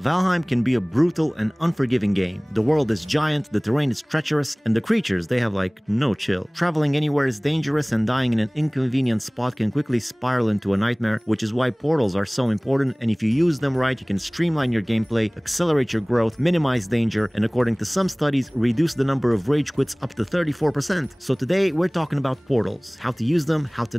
Valheim can be a brutal and unforgiving game. The world is giant, the terrain is treacherous, and the creatures, they have like no chill. Traveling anywhere is dangerous and dying in an inconvenient spot can quickly spiral into a nightmare, which is why portals are so important and if you use them right, you can streamline your gameplay, accelerate your growth, minimize danger, and according to some studies, reduce the number of rage quits up to 34%. So today, we're talking about portals, how to use them, how to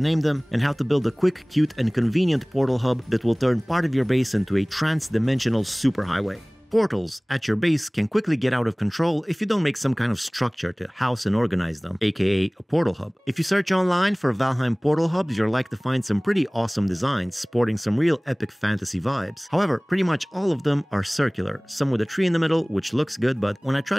name them, and how to build a quick, cute, and convenient portal hub that will turn part of your base into a trans-dimensional superhighway. Portals at your base can quickly get out of control if you don't make some kind of structure to house and organize them, aka a portal hub. If you search online for Valheim portal hubs, you're likely to find some pretty awesome designs, sporting some real epic fantasy vibes. However, pretty much all of them are circular, some with a tree in the middle, which looks good, but when I try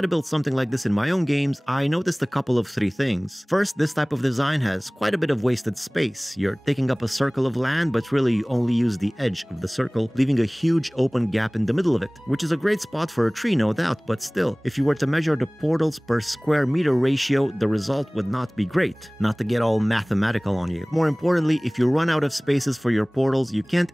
to build something like this in my own games, I noticed a couple of three things. First, this type of design has quite a bit of wasted space. You're taking up a circle of land, but really you only use the edge of the circle, leaving a huge open gap in the middle of it, which is a great spot for a tree, no doubt, but still, if you were to measure the portals per square meter ratio, the result would not be great. Not to get all mathematical on you. More importantly, if you run out of spaces for your portals, you can't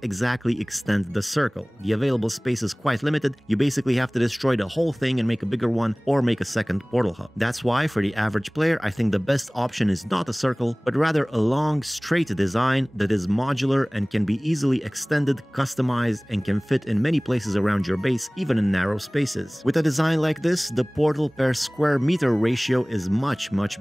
exactly extend the circle. The available space is quite limited, you basically have to destroy the whole thing and make a bigger one or make a second portal hub. That's why, for the average player, I think the best option is not a circle, but rather a long, straight design that is modular and can be easily extended, customized, and can fit in many places around your base, even in narrow spaces. With a design like this, the portal per square meter ratio is much much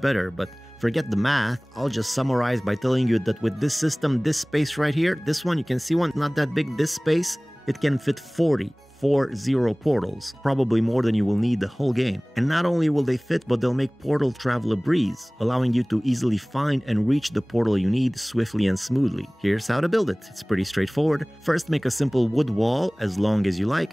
better, but Forget the math, I'll just summarize by telling you that with this system, this space right here, this one, you can see one, not that big, this space, it can fit 40 four zero portals, probably more than you will need the whole game. And not only will they fit, but they'll make portal travel a breeze, allowing you to easily find and reach the portal you need swiftly and smoothly. Here's how to build it. It's pretty straightforward. First make a simple wood wall as long as you like,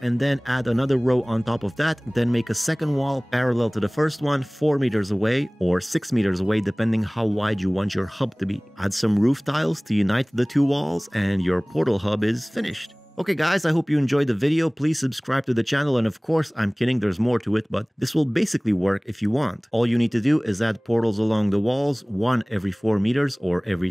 and then add another row on top of that, then make a second wall parallel to the first one 4 meters away or 6 meters away depending how wide you want your hub to be. Add some roof tiles to unite the two walls and your portal hub is finished. Okay guys, I hope you enjoyed the video. Please subscribe to the channel and of course, I'm kidding, there's more to it, but this will basically work if you want. All you need to do is add portals along the walls, one every 4 meters or every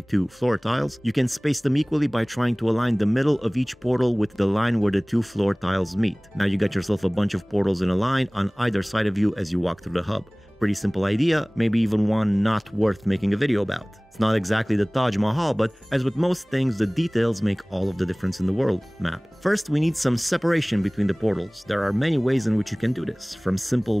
2 floor tiles. You can space them equally by trying to align the middle of each portal with the line where the two floor tiles meet. Now you got yourself a bunch of portals in a line on either side of you as you walk through the hub. Pretty simple idea, maybe even one not worth making a video about. It's not exactly the Taj Mahal, but as with most things, the details make all of the difference in the world map. First, we need some separation between the portals. There are many ways in which you can do this, from simple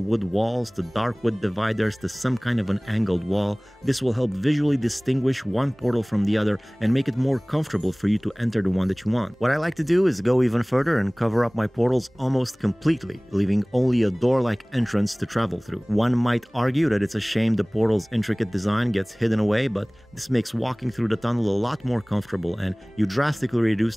wood walls to dark wood dividers to some kind of an angled wall. This will help visually distinguish one portal from the other and make it more comfortable for you to enter the one that you want. What I like to do is go even further and cover up my portals almost completely, leaving only a door-like entrance to travel through. One might argue that it's a shame the portal's intricate design gets hidden away, but this makes walking through the tunnel a lot more comfortable and you drastically reduce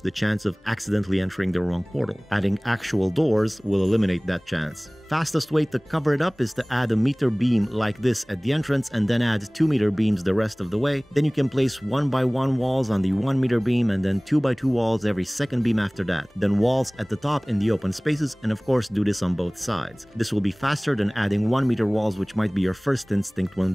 the chance of accidentally entering the wrong portal. Adding actual doors will eliminate that chance. Fastest way to cover it up is to add a meter beam like this at the entrance and then add 2 meter beams the rest of the way. Then you can place 1 by 1 walls on the 1 meter beam and then 2 by 2 walls every second beam after that. Then walls at the top in the open spaces and of course do this on both sides. This will be faster than adding 1 meter walls which might be your first instinct when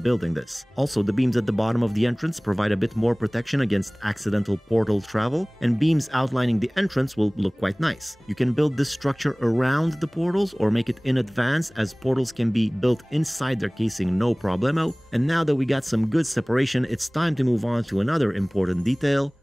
building this. Also the beams at the bottom of the entrance provide a bit more protection against accidental portal travel and beams outlining the entrance will look quite nice. You can build this structure around the portals or make it in a advanced as portals can be built inside their casing no problemo. And now that we got some good separation, it's time to move on to another important detail,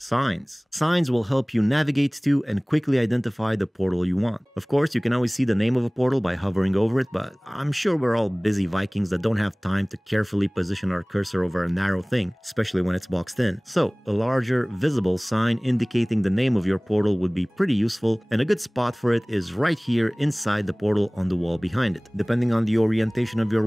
Signs. Signs will help you navigate to and quickly identify the portal you want. Of course, you can always see the name of a portal by hovering over it, but I'm sure we're all busy Vikings that don't have time to carefully position our cursor over a narrow thing, especially when it's boxed in. So, a larger, visible sign indicating the name of your portal would be pretty useful, and a good spot for it is right here inside the portal on the wall behind it. Depending on the orientation of your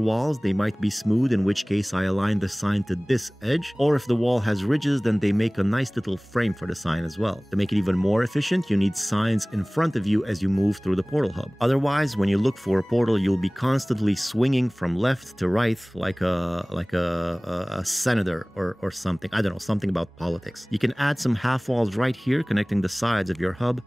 walls, they might be smooth, in which case I align the sign to this edge, or if the wall has ridges, then they make a nice little frame for the sign as well. To make it even more efficient, you need signs in front of you as you move through the portal hub. Otherwise, when you look for a portal, you'll be constantly swinging from left to right like a like a, a, a senator or, or something. I don't know, something about politics. You can add some half walls right here connecting the sides of your hub,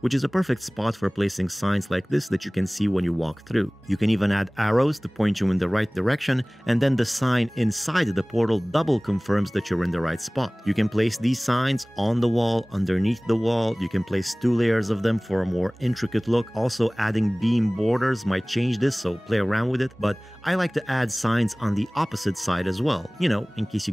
which is a perfect spot for placing signs like this that you can see when you walk through. You can even add arrows to point you in the right direction, and then the sign inside the portal double confirms that you're in the right spot. You can place these signs on the wall, underneath the wall. You can place two layers of them for a more intricate look. Also, adding beam borders might change this, so play around with it. But I like to add signs on the opposite side as well, you know, in case you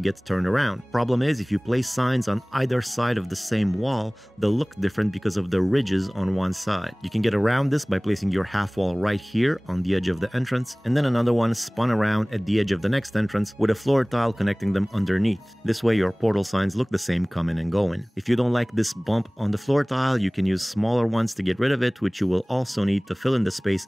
get turned around. Problem is, if you place signs on either side of the same wall, they'll look different because of the ridges on one side. You can get around this by placing your half wall right here on the edge of the entrance, and then another one spun around at the edge of the next entrance with a floor tile connecting them underneath. This way your portal signs look the same coming and going. If you don't like this bump on the floor tile, you can use smaller ones to get rid of it, which you will also need to fill in the space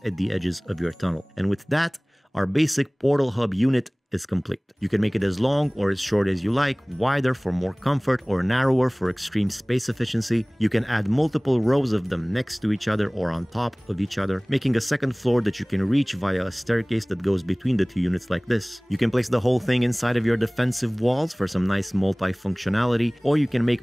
at the edges of your tunnel. And with that, our basic portal hub unit is complete. You can make it as long or as short as you like, wider for more comfort or narrower for extreme space efficiency. You can add multiple rows of them next to each other or on top of each other, making a second floor that you can reach via a staircase that goes between the two units like this. You can place the whole thing inside of your defensive walls for some nice multi-functionality, or you can make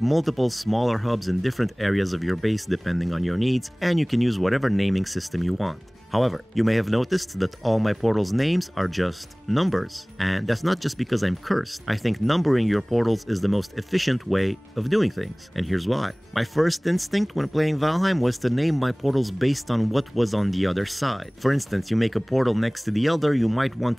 multiple smaller hubs in different areas of your base depending on your needs, and you can use whatever naming system you want. However, you may have noticed that all my portals names are just numbers, and that's not just because I'm cursed. I think numbering your portals is the most efficient way of doing things, and here's why. My first instinct when playing Valheim was to name my portals based on what was on the other side. For instance, you make a portal next to the Elder, you might want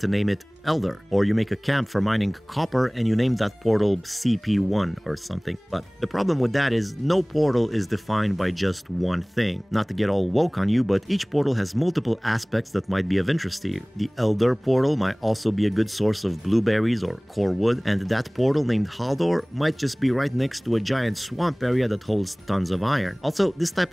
to name it Elder, or you make a camp for mining copper and you name that portal CP1 or something. But the problem with that is no portal is defined by just one thing. Not to get all woke on you, but each portal has multiple aspects that might be of interest to you. The Elder portal might also be a good source of blueberries or core wood, and that portal named Haldor might just be right next to a giant swamp area that holds tons of iron. Also, this type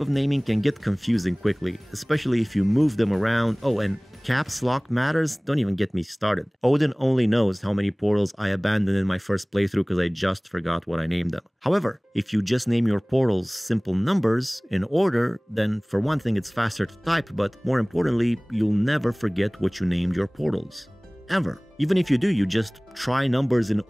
of naming can get confusing quickly, especially if you move them around. Oh, and caps lock matters, don't even get me started. Odin only knows how many portals I abandoned in my first playthrough because I just forgot what I named them. However, if you just name your portals simple numbers in order, then for one thing it's faster to type, but more importantly, you'll never forget what you named your portals. Ever. Even if you do, you just try numbers in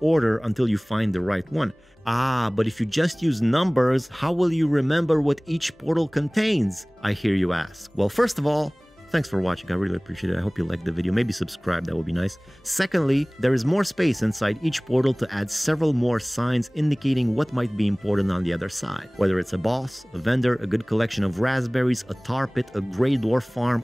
order until you find the right one. Ah, but if you just use numbers, how will you remember what each portal contains? I hear you ask. Well, first of all, Thanks for watching, I really appreciate it. I hope you liked the video. Maybe subscribe, that would be nice. Secondly, there is more space inside each portal to add several more signs indicating what might be important on the other side. Whether it's a boss, a vendor, a good collection of raspberries, a tar pit, a grey dwarf farm,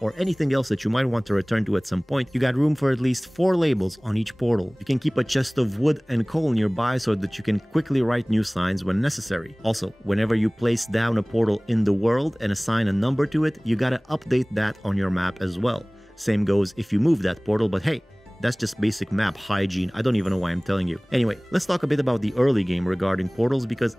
or anything else that you might want to return to at some point, you got room for at least four labels on each portal. You can keep a chest of wood and coal nearby so that you can quickly write new signs when necessary. Also, whenever you place down a portal in the world and assign a number to it, you gotta update that on your map as well. Same goes if you move that portal, but hey, that's just basic map hygiene. I don't even know why I'm telling you. Anyway, let's talk a bit about the early game regarding portals because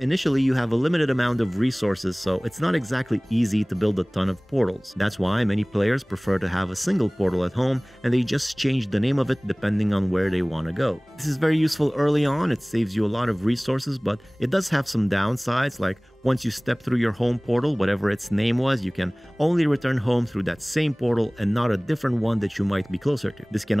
initially you have a limited amount of resources, so it's not exactly easy to build a ton of portals. That's why many players prefer to have a single portal at home and they just change the name of it depending on where they want to go. This is very useful early on, it saves you a lot of resources, but it does have some downsides like once you step through your home portal, whatever its name was, you can only return home through that same portal and not a different one that you might be closer to. This can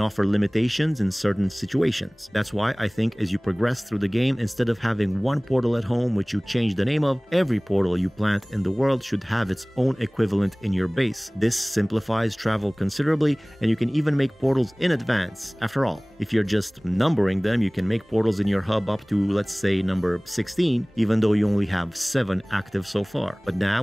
offer limitations in certain situations. That's why I think as you progress through the game, instead of having one portal at home which you change the name of, every portal you plant in the world should have its own equivalent in your base. This simplifies travel considerably and you can even make portals in advance. After all, if you're just numbering them, you can make portals in your hub up to let's say number 16, even though you only have 7 7 active so far. But now,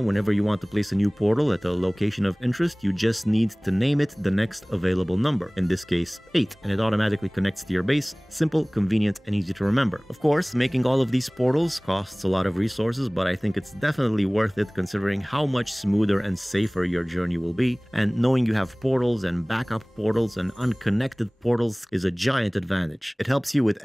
whenever you want to place a new portal at a location of interest, you just need to name it the next available number, in this case 8, and it automatically connects to your base. Simple, convenient, and easy to remember. Of course, making all of these portals costs a lot of resources, but I think it's definitely worth it considering how much smoother and safer your journey will be, and knowing you have portals and backup portals and unconnected portals is a giant advantage. It helps you with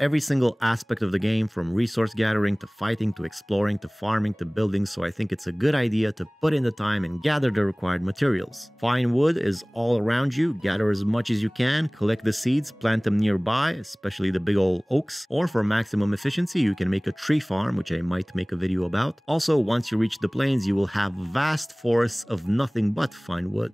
every single aspect of the game, from resource gathering to fighting to exploring to farming to buildings, so I think it's a good idea to put in the time and gather the required materials. Fine wood is all around you, gather as much as you can, collect the seeds, plant them nearby, especially the big old oaks, or for maximum efficiency you can make a tree farm, which I might make a video about. Also, once you reach the plains, you will have vast forests of nothing but fine wood.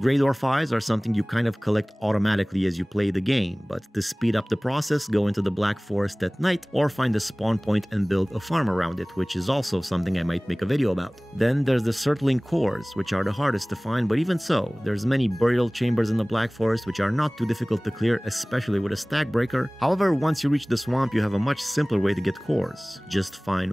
Grey dwarf eyes are something you kind of collect automatically as you play the game, but to speed up the process, go into the Black Forest at night or find a spawn point and build a farm around it, which is also something I might make make a video about. Then there's the Surtling cores, which are the hardest to find, but even so, there's many burial chambers in the Black Forest which are not too difficult to clear, especially with a Stagbreaker. However, once you reach the swamp, you have a much simpler way to get cores. Just find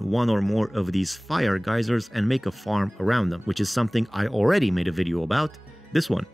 one or more of these fire geysers and make a farm around them, which is something I already made a video about, this one.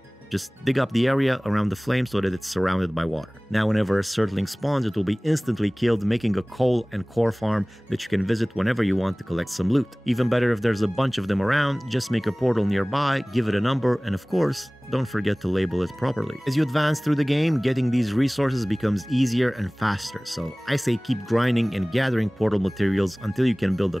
Just dig up the area around the flame so that it's surrounded by water. Now whenever a surtling spawns, it will be instantly killed, making a coal and core farm that you can visit whenever you want to collect some loot. Even better if there's a bunch of them around, just make a portal nearby, give it a number, and of course, don't forget to label it properly. As you advance through the game, getting these resources becomes easier and faster, so I say keep grinding and gathering portal materials until you can build a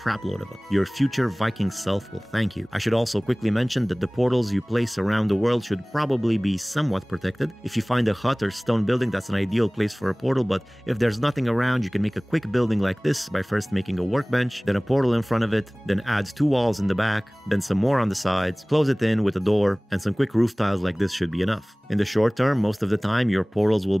crapload of them. Your future Viking self will thank you. I should also quickly mention that the portals you place around the world should probably be somewhat protected. If you find a hut or stone building, that's an ideal place for a portal, but if there's nothing around, you can make a quick building like this by first making a workbench, then a portal in front of it, then add two walls in the back, then some more on the sides, close it in with a door, and some quick roof tiles like this should be enough. In the short term, most of the time, your portals will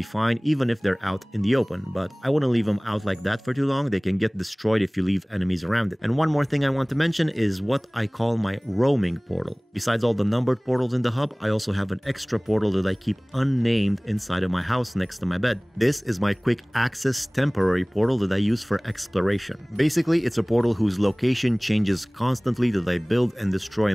be fine even if they're out in the open, but I wouldn't leave them out like that for too long, they can get destroyed if you leave enemies around it. And one more thing I want to mention is what I call my roaming portal. Besides all the numbered portals in the hub, I also have an extra portal that I keep unnamed inside of my house next to my bed. This is my quick access temporary portal that I use for exploration. Basically, it's a portal whose location changes constantly that I build and destroy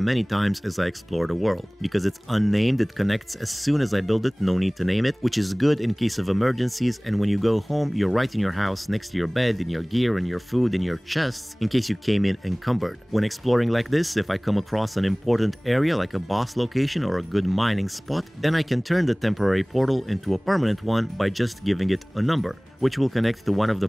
many times as I explore the world. Because it's unnamed, it connects as soon as I build it, no need to name it, which is good in case of emergencies and when you go home, you're right in your house next to your bed, in your gear, and your food, in your chests, in case you came in encumbered. When exploring like this, if I come across an important area like a boss location or a good mining spot, then I can turn the temporary portal into a permanent one by just giving it a number which will connect to one of the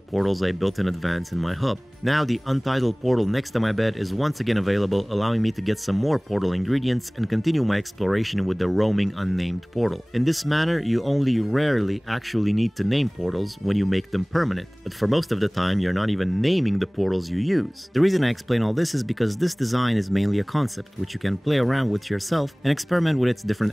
portals I built in advance in my hub. Now the untitled portal next to my bed is once again available, allowing me to get some more portal ingredients and continue my exploration with the roaming unnamed portal. In this manner, you only rarely actually need to name portals when you make them permanent, but for most of the time you're not even naming the portals you use. The reason I explain all this is because this design is mainly a concept, which you can play around with yourself and experiment with its different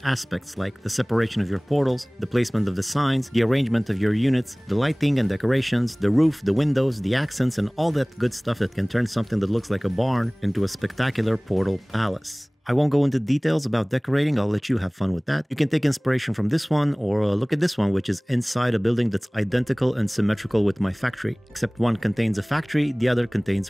aspects like the separation of your portals, the placement of the signs, the arrangement of your units, the lighting and decorations, the roof, the windows, the accents, and all that good stuff that can turn something that looks like a barn into a spectacular portal palace. I won't go into details about decorating, I'll let you have fun with that. You can take inspiration from this one or uh, look at this one which is inside a building that's identical and symmetrical with my factory. Except one contains a factory, the other contains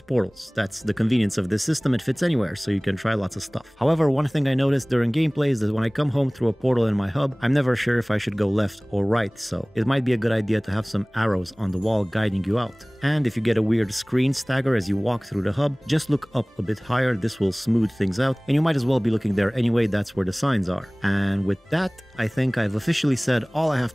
portals. That's the convenience of this system, it fits anywhere so you can try lots of stuff. However, one thing I noticed during gameplay is that when I come home through a portal in my hub, I'm never sure if I should go left or right, so it might be a good idea to have some arrows on the wall guiding you out. And if you get a weird screen stagger as you walk through the hub, just look up a bit higher, this will smooth things out, and you might as well be looking there anyway, that's where the signs are. And with that, I think I've officially said all I have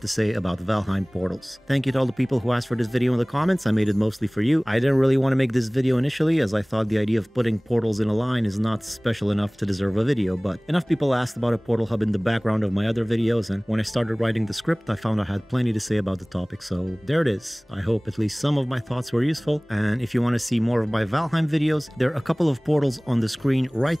to say about Valheim portals. Thank you to all the people who asked for this video in the comments, I made it mostly for you. I didn't really want to make this video initially as I thought the idea of putting portals in a line is not special enough to deserve a video, but enough people asked about a portal hub in the background of my other videos and when I started writing the script I found I had plenty to say about the topic, so there it is. I hope at least some of my thoughts were useful, and if you want to see more of my Valheim videos, there are a couple of portals on the screen right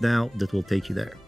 now that will take you there.